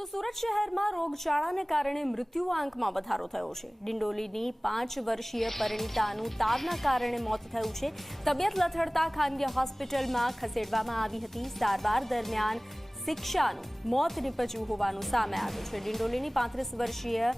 તો સુરત શહેરમાં રોગચાળાને કારણે મૃત્યુ આંકમાં વધારો થયો છે. ડિંડોલીની પાંચ વર્ષીય પરિણીતાનું તાવના કારણે મોત થયું છે. તબિયત લથડતા ખાનગી હોસ્પિટલમાં ખસેડવામાં આવી હતી. સારવાર દરમિયાન શિક્ષાનું મોત નીપજ્યું હોવાનું સામે આવ્યું છે. ડિંડોલીની પાંત્રીસ વર્ષીય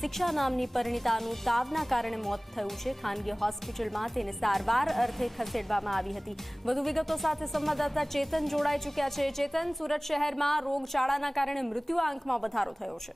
શિક્ષા નામની પરિણીતાનું તાવના કારણે મોત થયું છે. ખાનગી હોસ્પિટલમાં તેને સારવાર અર્થે ખસેડવામાં આવી હતી. વધુ વિગતો સાથે સંવાદદાતા ચેતન જોડાઈ ચૂક્યા છે. ચેતન, સુરત શહેરમાં રોગચાળાના કારણે મૃત્યુ આંકમાં વધારો થયો છે.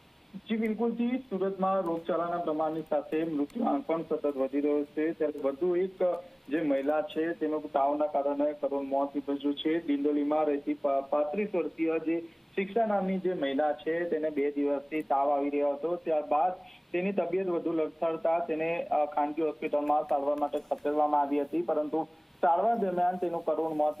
જી બિલકુલથી સુરતમાં રોગચાળાના પ્રમાણની સાથે મૃત્યુઆંક પણ સતત વધી રહ્યો છે. ત્યારે વધુ એક, જે મહિલા છે, તેનું તાવના કારણે કરોડ મોત નીપજ્યું છે. દિંડોલીમાં રહેતી પાંત્રીસ વર્ષીય જે શિક્ષા નામની જે મહિલા છે, તેને બે દિવસથી તાવ આવી રહ્યો હતો. ત્યારબાદ તેની તબિયત વધુ લથડતા તેને ખાનગી હોસ્પિટલમાં સારવાર માટે ખસેડવામાં આવી હતી. પરંતુ સારવાર દરમિયાન તેનું કરુણ મોત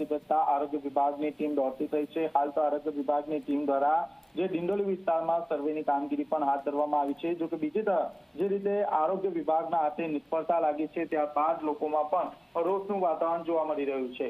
નીપજતા આરોગ્ય વિભાગની ટીમ દોડતી થઈ છે. હાલ તો આરોગ્ય વિભાગની ટીમ દ્વારા જે દિંડોલી વિસ્તારમાં સર્વેની કામગીરી પણ હાથ ધરવામાં આવી છે જો કે બીજી તરફ જે રીતે આરોગ્ય વિભાગના હાથે નિષ્ફળતા લાગી છે, ત્યારબાદ લોકોમાં પણ રોષનું વાતાવરણ જોવા મળી રહ્યું છે.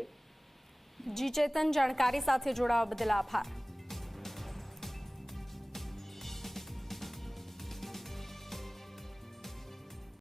જી ચેતન, જાણકારી સાથે જોડાવા બદલ આભાર.